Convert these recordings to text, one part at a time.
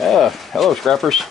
Uh, hello scrappers.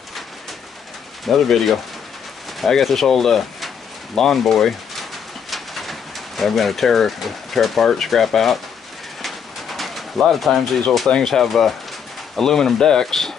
Another video. I got this old uh, Lawn-Boy. I'm going to tear tear apart, scrap out. A lot of times these old things have uh, aluminum decks.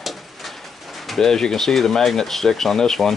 But as you can see, the magnet sticks on this one.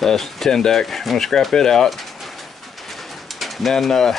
That's tin deck. I'm going to scrap it out. And then uh,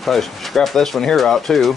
probably scrap this one here out too.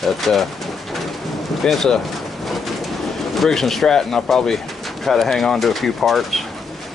That uh, it's a Briggs & Stratton. I'll probably try to hang on to a few parts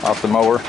off the mower.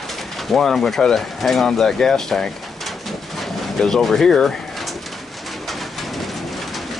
One, I'm going to try to hang on to that gas tank because over here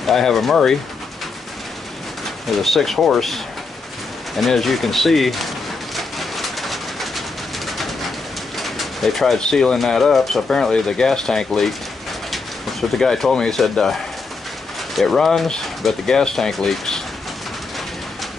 I have a Murray with a six horse and as you can see they tried sealing that up so apparently the gas tank leaked that's what the guy told me he said uh, it runs but the gas tank leaks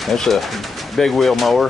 it's a big wheel mower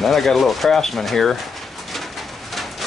then I got a little Craftsman here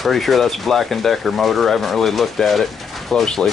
pretty sure that's a Black & Decker motor I haven't really looked at it closely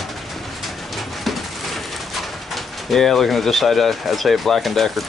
yeah, looking at this side, I'd say Black & Decker.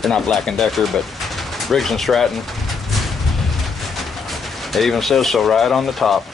They're not Black & Decker, but Briggs & Stratton. It even says so right on the top.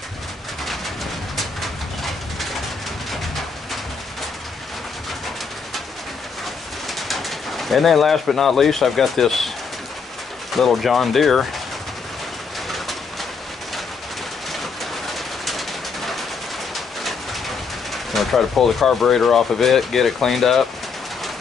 And then last but not least, I've got this little John Deere. I'm to try to pull the carburetor off of it, get it cleaned up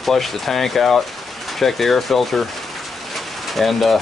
flush the tank out, check the air filter, and uh,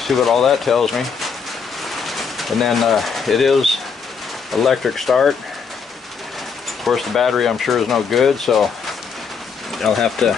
see what all that tells me. And then uh, it is electric start. Of course the battery I'm sure is no good, so I'll have to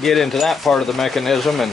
get into that part of the mechanism and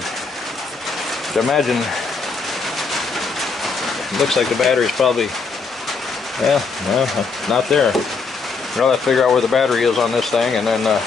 imagine looks like the battery's probably yeah, well, not there. I'll have to figure out where the battery is on this thing and then uh,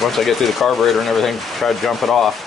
once I get through the carburetor and everything, try to jump it off.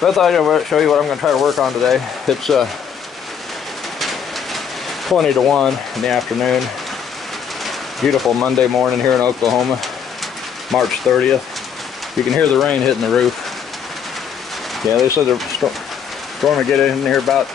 But I thought I'd show you what I'm going to try to work on today. It's uh, 20 to 1 in the afternoon. Beautiful Monday morning here in Oklahoma, March 30th. You can hear the rain hitting the roof. Yeah, they said they're going to get in here about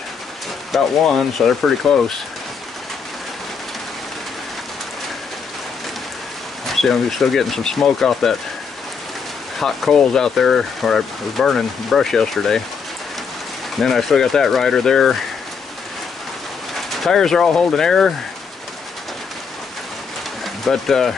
about 1, so they're pretty close. See, I'm still getting some smoke off that hot coals out there where I was burning brush yesterday. And then I still got that rider there. Tires are all holding air, but uh,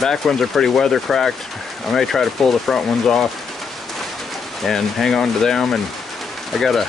back ones are pretty weather cracked. I may try to pull the front ones off and hang on to them. And I got a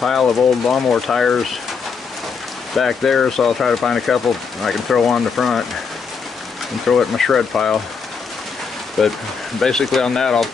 pile of old lawnmower tires back there so I'll try to find a couple I can throw on the front and throw it in my shred pile but basically on that I'll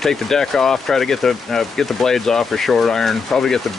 take the deck off try to get the uh, get the blades off with short iron probably get the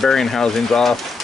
bearing housings off.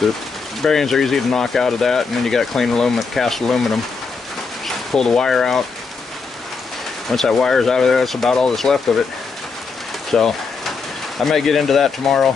The bearings are easy to knock out of that and then you got clean aluminum cast aluminum. Just pull the wire out. Once that wire is out of there that's about all that's left of it. So I may get into that tomorrow.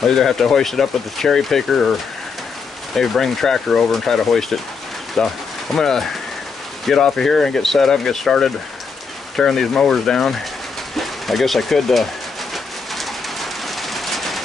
I'll either have to hoist it up with the cherry picker or maybe bring the tractor over and try to hoist it. So I'm gonna get off of here and get set up and get started tearing these mowers down. I guess I could uh,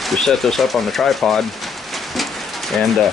just set this up on the tripod and uh,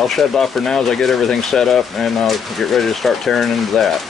I'll shut it off for now as I get everything set up and I'll get ready to start tearing into that.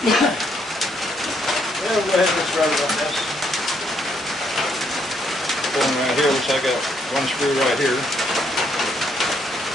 Yeah, we'll go ahead and get started on this. One right here, looks like I got one screw right here.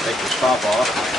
Take the stop off.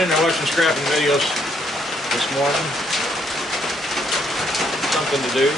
In there watching scrapping videos this morning. Something to do.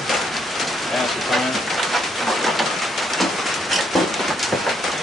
Pass the time.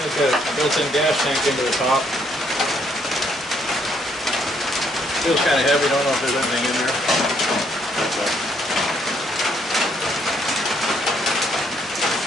It's got a built-in gas tank into the top. Feels kind of heavy, don't know if there's anything in there.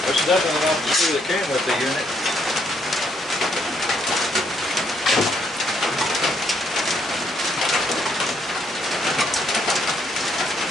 It's definitely not the screw that came with the unit.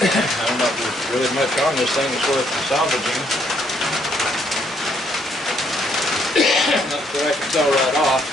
I don't know if there's really much on this thing that's worth salvaging. Not that I can tell right off.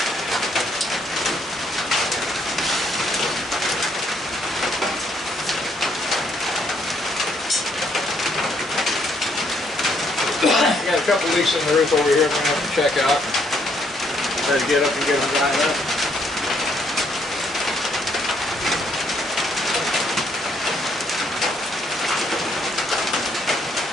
I got a couple leaks in the roof over here I'm gonna have to check out. Better get up and get them dried up.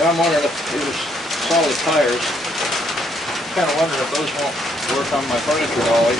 I'm wondering if it was solid tires. Kind of wondering if those won't work on my furniture dolly.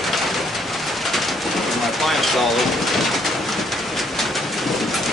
With my pine solid.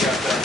Got that.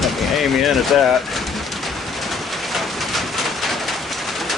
Let me aim you in at that.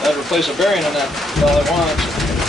I'd replace a bearing in that all at once,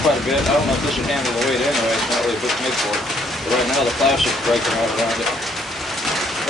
quite a bit. I don't know if this would handle the weight anyway, it's not really what's made for it. But right now the plastic's breaking right around it.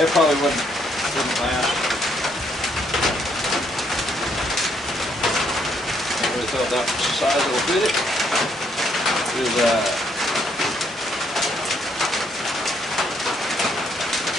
It probably wouldn't, wouldn't last. I really thought that was the size that will fit it. Is uh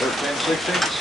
thirteen sixteenths.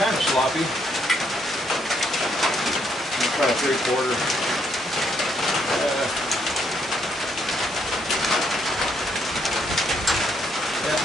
Kind of sloppy. I'm try a three quarter. Uh, yeah, that fits.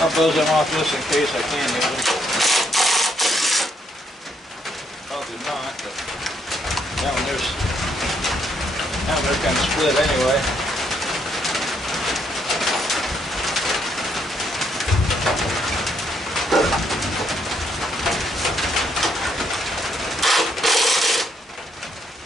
I'll buzz them off just in case I can use them. Probably not, but that one there's, that one they're kind of split anyway.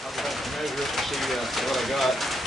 I'll go back and measure it and see uh, what I got.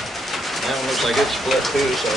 That like it's split too, so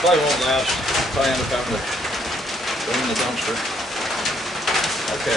probably won't last. Probably end up having to go in the dumpster. Okay.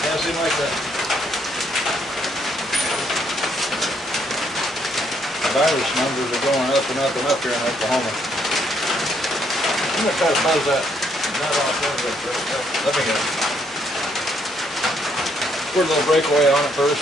Yeah, it like the virus numbers are going up and up and up here in Oklahoma. I'm gonna try to buzz that nut off there, let me Put a little breakaway on it first.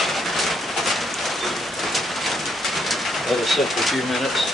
Let it sit for a few minutes.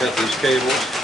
Got these cables.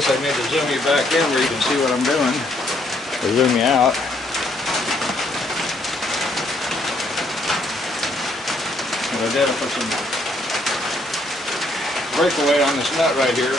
I I need to zoom you back in where you can see what I'm doing. Or zoom you out. What I did, I put some breakaway on this nut right here.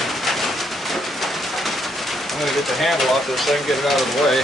I'm gonna get the handle off this thing, get it out of the way.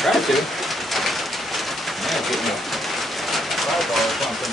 Try to. Man, it's getting a tripod or something.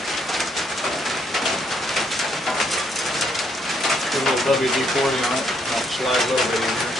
Put a little WD-40 on it, I'll slide a little bit easier.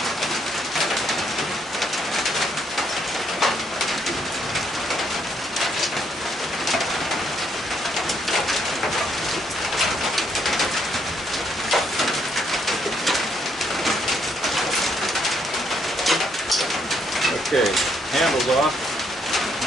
Okay, handles off.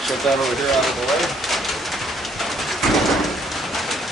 Set that over here out of the way.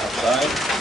Outside.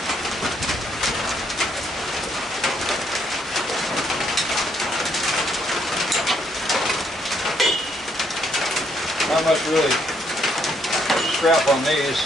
Not much really strap on these.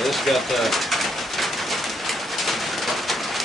This got the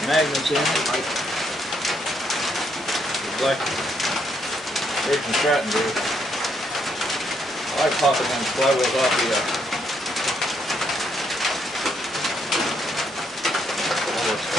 magnets in it, like H and Stratton do. I like popping them flywheels off the uh,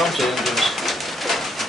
Tecumseh engines.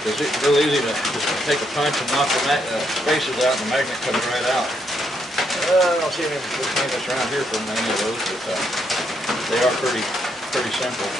It's real easy to just take a punch and knock the uh, spaces out and the magnet comes right out. Uh, I don't see any magnets around here for many of those, but uh, they are pretty, pretty simple.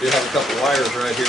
Do have a couple wires right here.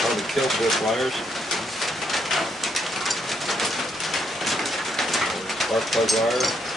Probably kill switch wires. Spark plug wire.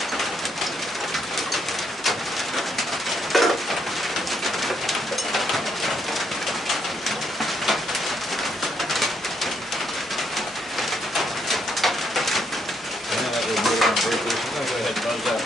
Yeah, that would move on very loose. I'm buzz that.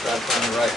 Try to find the right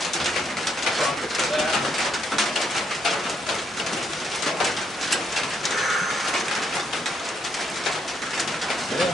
socket for that. Yeah.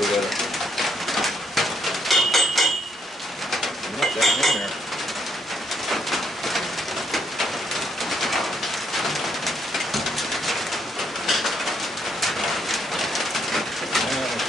We got it.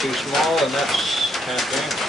Too small, and that's half inch.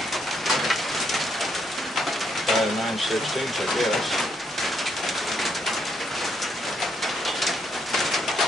By nine sixteenths, I guess.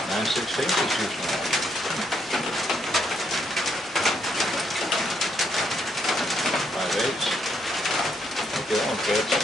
Nine sixteenths is. Five eighths. Okay, that one fits.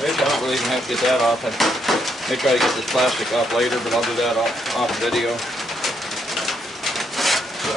Maybe I don't really even have to that off. I may try to get this plastic off later, but I'll do that off, off video. So.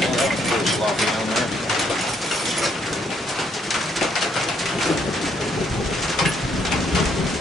Well, that one's pretty sloppy down there.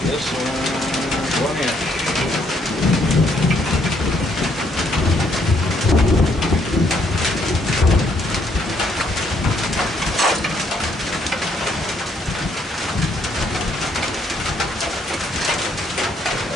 This one, one inch.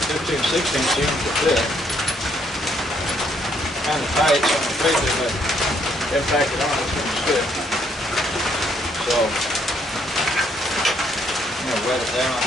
Fifteen, sixteen seems to fit. Tight, so I'm afraid that if I impact it on, it's gonna stick. So, I'm gonna wet it down.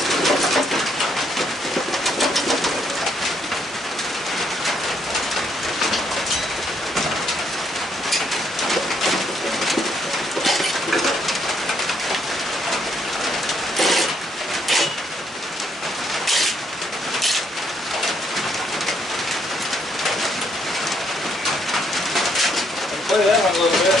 Play that one a little bit.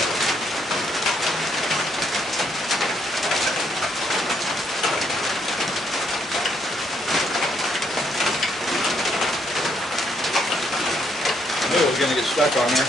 I knew it was gonna get stuck on there.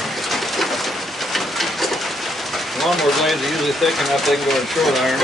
Lawnmower blades are usually thick enough they can go in short iron.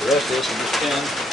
The rest of this is just tin.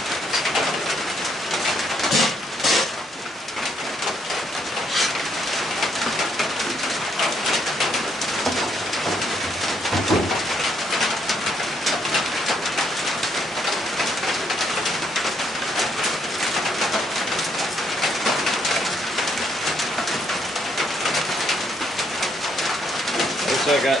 Looks like I got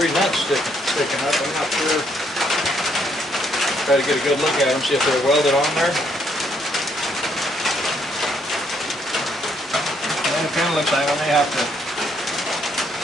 three nuts sticking, sticking up. I'm not sure. Try to get a good look at them, see if they're welded on there. And it kind of looks like I may have to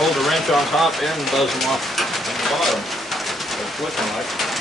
hold the wrench on top and buzz them off on the bottom. They're flipping like.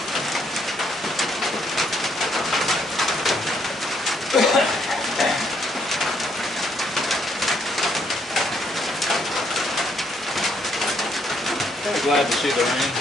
Glad to see the rain.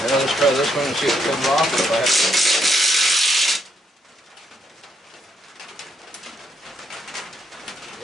Yeah, let's try this one and see if it comes off. If I have to.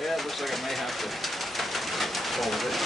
Yeah, it looks like I may have to fold it.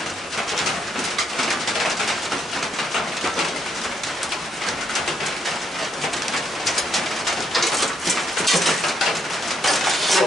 So,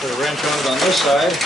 put a wrench on it on this side.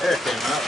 There it came out.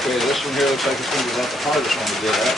Okay, this one here looks like it's going to be about the hardest one to get at.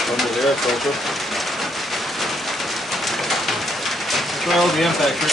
Up under the air filter. Try all the impact here.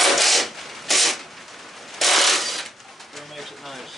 Sure makes it nice.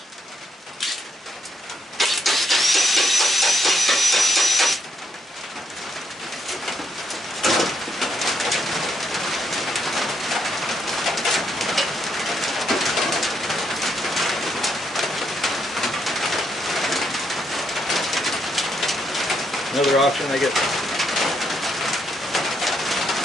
Another option, they get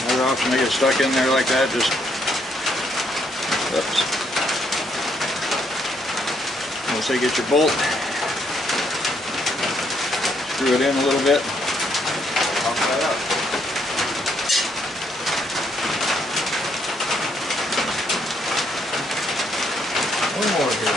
another option, they get stuck in there like that. Just oops. Once they get your bolt, screw it in a little bit. Pop that up. One more here.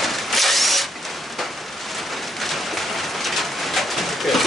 Okay.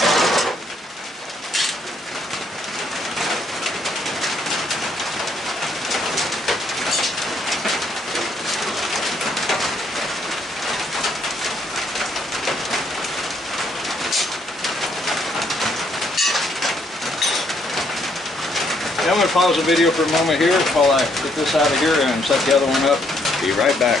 Yeah, I'm going to pause the video for a moment here while I get this out of here and set the other one up. Be right back.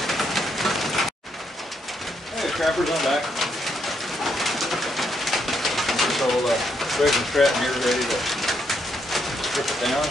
Hey, scrappers, I'm back. This old uh, and Stratton here ready to strip it down.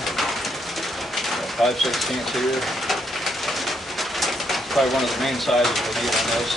Got 5 16ths here. It's probably one of the main sizes we need on this.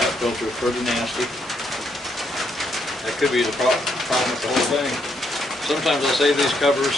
That filter is pretty nasty. Could be the pro- problem with the whole thing. Sometimes I'll save these covers,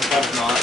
sometimes not.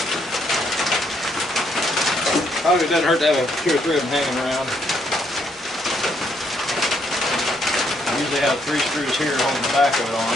Probably doesn't hurt to have a two or three of them hanging around. I usually have three screws here holding the back of it on.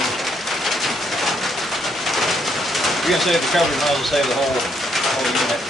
If you're gonna save the covers, might as well save the whole, whole unit.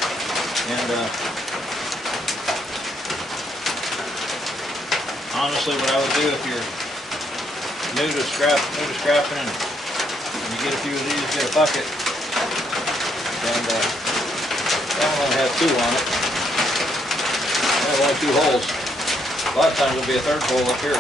And, uh, honestly, what I would do if you're new to scrap, new to scrapping, and you get a few of these, get a bucket, and uh, that one only has two on it. Has only two holes. A lot of times there'll be a third hole up here.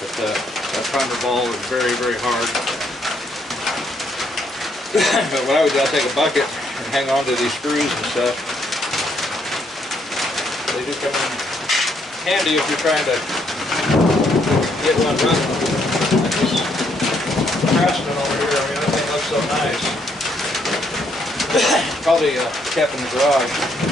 But uh, that primer ball is very, very hard. but what I would do, I'll take a bucket and hang on to these screws and stuff. They do come in handy if you're trying to get one running. This Craftsman over here, I mean, that thing looks so nice. Probably uh, kept in the garage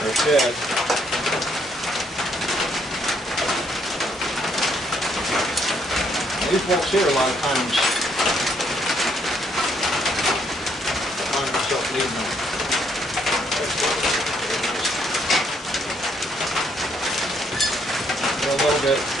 or shed. These bolts here, a lot of times, I find myself needing them. A little bit,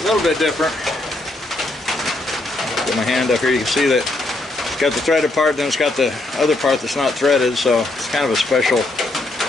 a little bit different. Get my hand up here, you can see that it's got the threaded part, then it's got the other part that's not threaded, so it's kind of a special,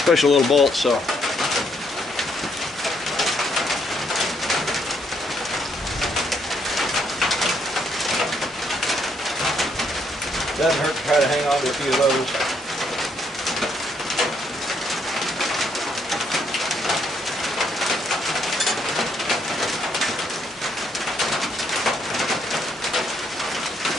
special little bolt, so. Doesn't hurt to try to hang on to a few of those.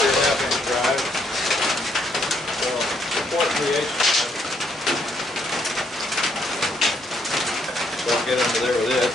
Here, half inch drive. So, support eighths. So I'll get under there with it.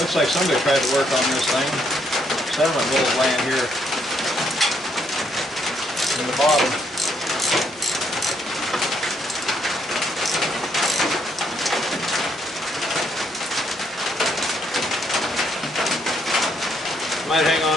Looks like somebody tried to work on this thing. Settlement bullet laying here in the bottom.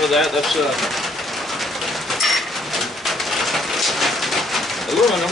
To that. That's uh, aluminum.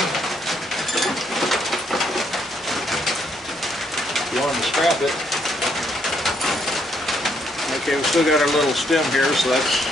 If you want to scrap it. Okay, we've still got our little stem here, so that's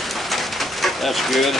that's good.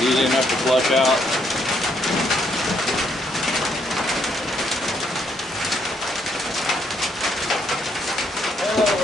Easy enough to flush out.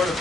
Where to?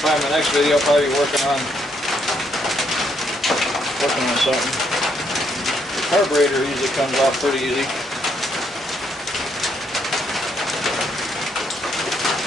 Probably my next video, I'll probably be working on working on something. The carburetor usually comes off pretty easy.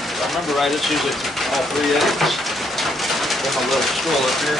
If I remember right, it's usually all three eighths. Got my little stool up here.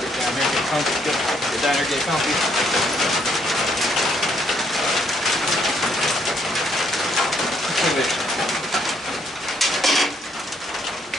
Get down here, get comfy, get, down here, get comfy.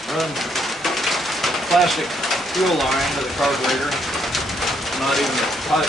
Run plastic fuel line to the carburetor. Not even a, not,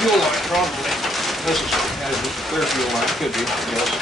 fuel line probably. This is just a clear fuel line, could be, I guess.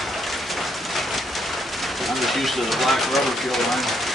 I'm just used to the black rubber fuel line.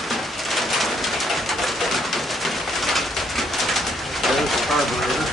There's the carburetor.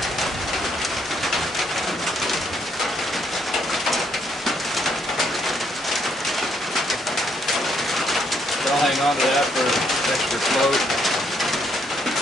I'll hang on to that for extra float.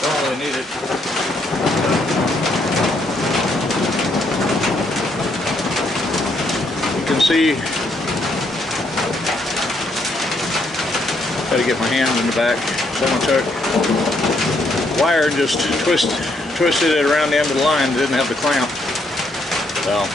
Don't really need it. You can see, gotta get my hand in the back. Someone took wire and just twist, twisted it around the end of the line, didn't have the clamp. So,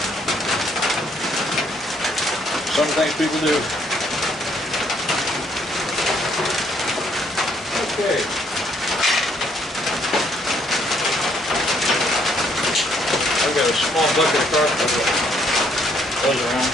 some things people do. Okay. I've got a small bucket of that goes around.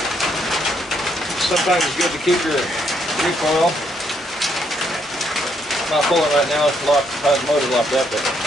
Sometimes it's good to keep your recoil. I'm not pulling right now, it's locked, the motor's locked up, but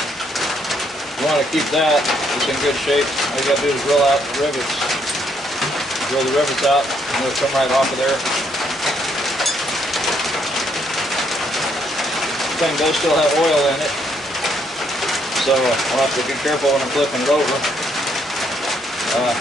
you want to keep that, it's in good shape. All you gotta do is drill out the rivets. Drill the rivets out, and they'll come right off of there. thing does still have oil in it. So I'll have to be careful when I'm flipping it over. Uh,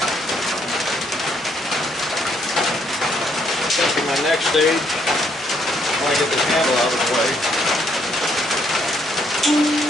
my next stage, I want to get this handle out of the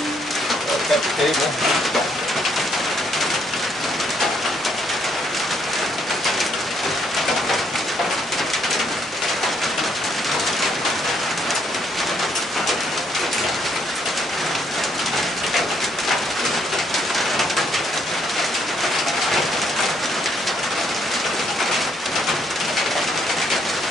way. I'll cut the cable.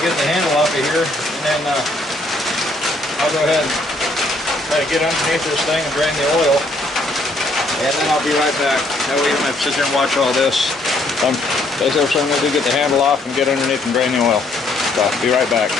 get the handle off of here, and then uh, I'll go ahead and try to get underneath this thing and drain the oil. And then I'll be right back. That way you don't have to sit there and watch all this. Um, that's what I'm going to do, get the handle off and get underneath and drain the oil. So, I'll be right back.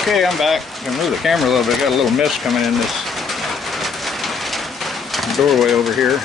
Okay, I'm back. I can move the camera a little bit. Got a little mist coming in this doorway over here.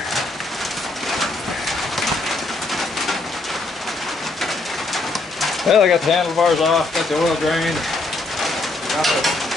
Well, I got the handlebars off, got the oil drained,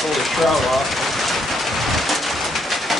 pull the shroud off.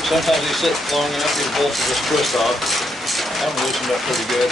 Sometimes they sit long enough, these bolts will just twist off. I'm loosened up pretty good.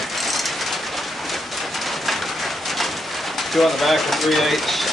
Two on the back are 3 eighths.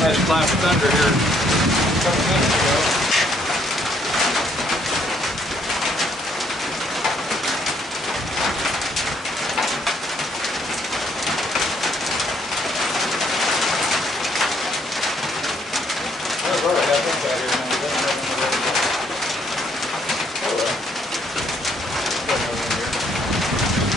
Nice clap of thunder here a couple minutes ago.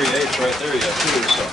3 eighths right there yet too, so.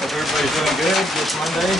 Hope everybody's doing good this Monday.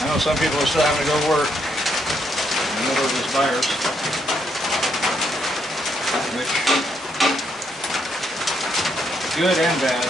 I know some people are still having to go work virus. Which, good and bad.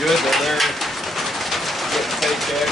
Good that they're getting paycheck.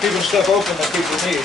Keeping- Keeping stuff open that people need.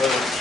Whether it's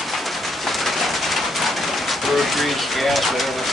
groceries, gas, whatever.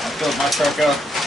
I filled my truck up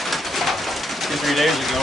three days ago.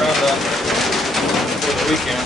Around for the weekend.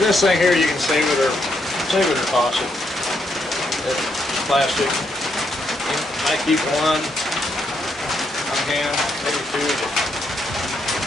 This thing here, you can save it or save it or toss it. It's plastic. You might keep one on hand, maybe two,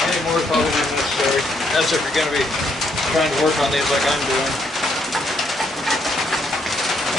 any more is probably necessary. That's if you're gonna be trying to work on these like I'm doing.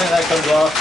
And that comes off.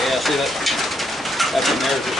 Yeah, see that, that's in there just.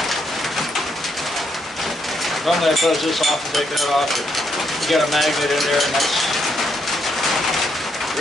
Normally I close this off and take that off, but you got a magnet in there and that's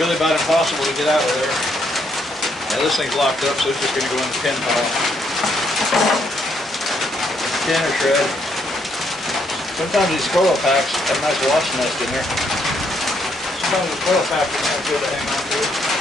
really about impossible to get out of there. Yeah, this thing's locked up, so it's just gonna go in the pin pile. Pin or shred. Sometimes these coil packs have a nice wash nest in there. Sometimes the coil pack is not good to hang on to.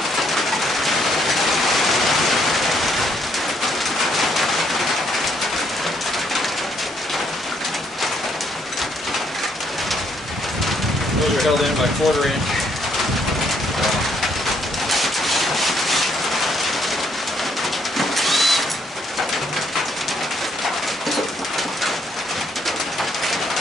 Those are held in by quarter inch.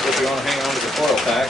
If you want to hang on to the coil pack.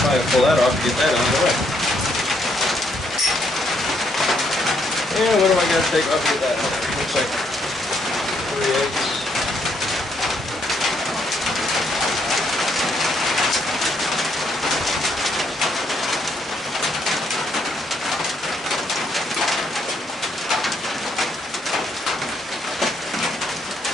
Probably pull that off to get that out of the way. Yeah, what do I gotta take off to get that? Looks like three eighths.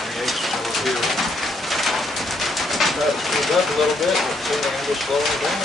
Three eighths is over here. Try to speed up a little bit, but see if I can just slow it down.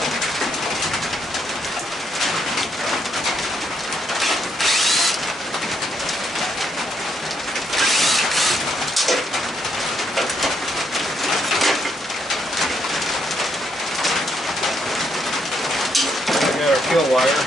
We got our kill wire.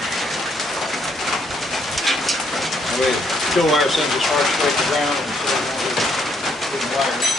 That way, steel wire sends as far straight to ground instead of all these wooden wires.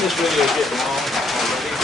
And this video is getting long already.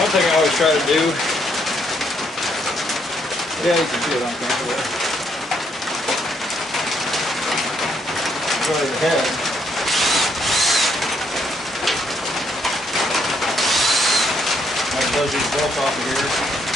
One thing I always try to do, yeah, you can see it on camera there. Go to the head. Like those these bolts off of here.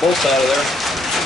Bolts out of there,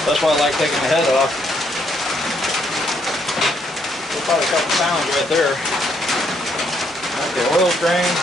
that's why I like taking the head off. There's probably a couple pounds right there. Okay, oil's drained.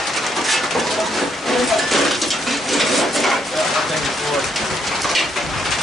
Got my thing before.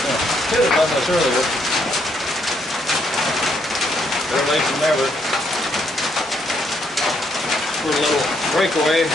Yeah, Could have done this earlier. Better late than never. Put a little breakaway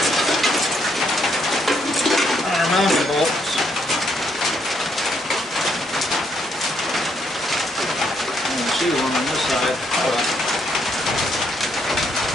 ah, on our mounting bolts. On this side.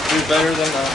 Do better than that.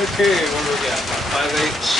Okay, what do we got? Five eighths.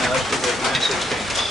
Now that's the big nine sixteenths.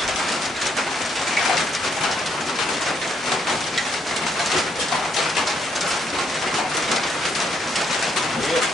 Yep.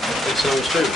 That fits those too.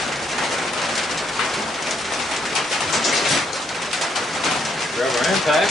Grab impact.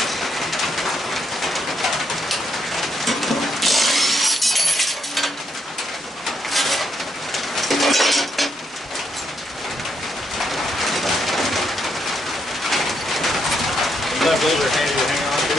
Sometimes those are handy to hang on to.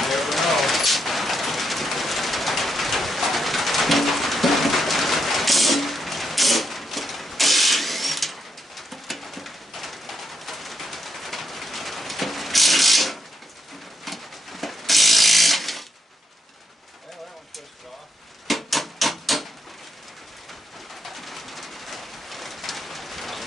You never know. Well, that one's twisted off.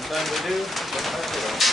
Sometimes they do, sometimes they don't.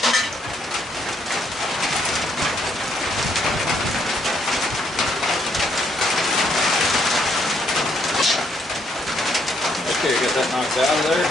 Okay, get that knocked out of there.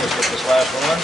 Let's get this last one.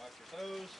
Watch your toes.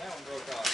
That one broke off.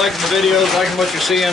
liking the videos, liking what you're seeing.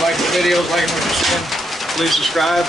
Like the videos, liking what you're seeing, please subscribe.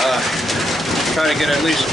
Uh, try to get at least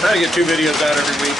try to get two videos out every week.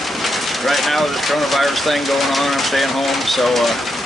Right now, the coronavirus thing going on, I'm staying home, so uh,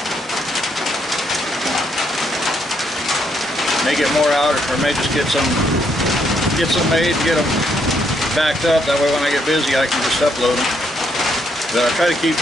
may get more out, or may just get some get some made, get them backed up. That way, when I get busy, I can just upload them. But I try to keep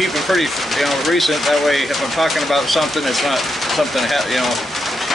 keep them pretty, you know, recent. That way, if I'm talking about something, it's not something, you know,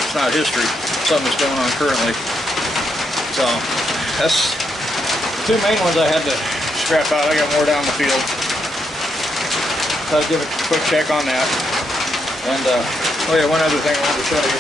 it's not history. Something that's going on currently. So that's the two main ones I had to scrap out. I got more down the field. So I'll give a quick check on that. And uh, oh yeah, one other thing I wanted to show you.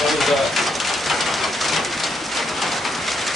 What is uh,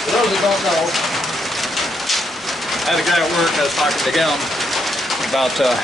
for those that don't know, I had a guy at work that was talking to him about uh,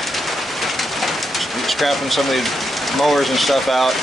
scrapping some of these mowers and stuff out,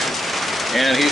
and he's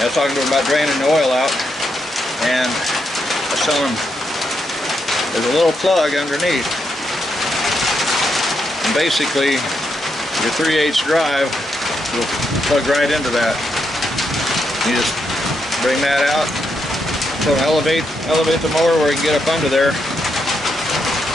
I was talking to him about draining the oil out, and I was telling him there's a little plug underneath. And basically, your 3 8 drive will plug right into that. You just bring that out, so elevate elevate the mower where you can get up under there,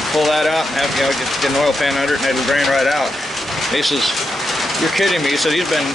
pull that out, and have you know get, get an oil pan under it, and it'll drain right out. He says, "You're kidding me." He said he's been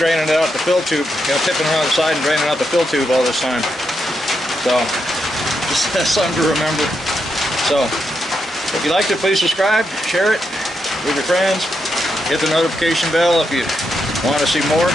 draining it out the fill tube, you know, tipping around the side and draining out the fill tube all this time. So, just something to remember. So, if you liked it, please subscribe, share it with your friends, hit the notification bell if you want to see more,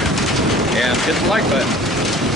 and hit the like button.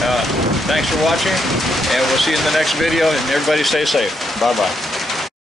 Uh, thanks for watching, and we'll see you in the next video, and everybody stay safe. Bye-bye.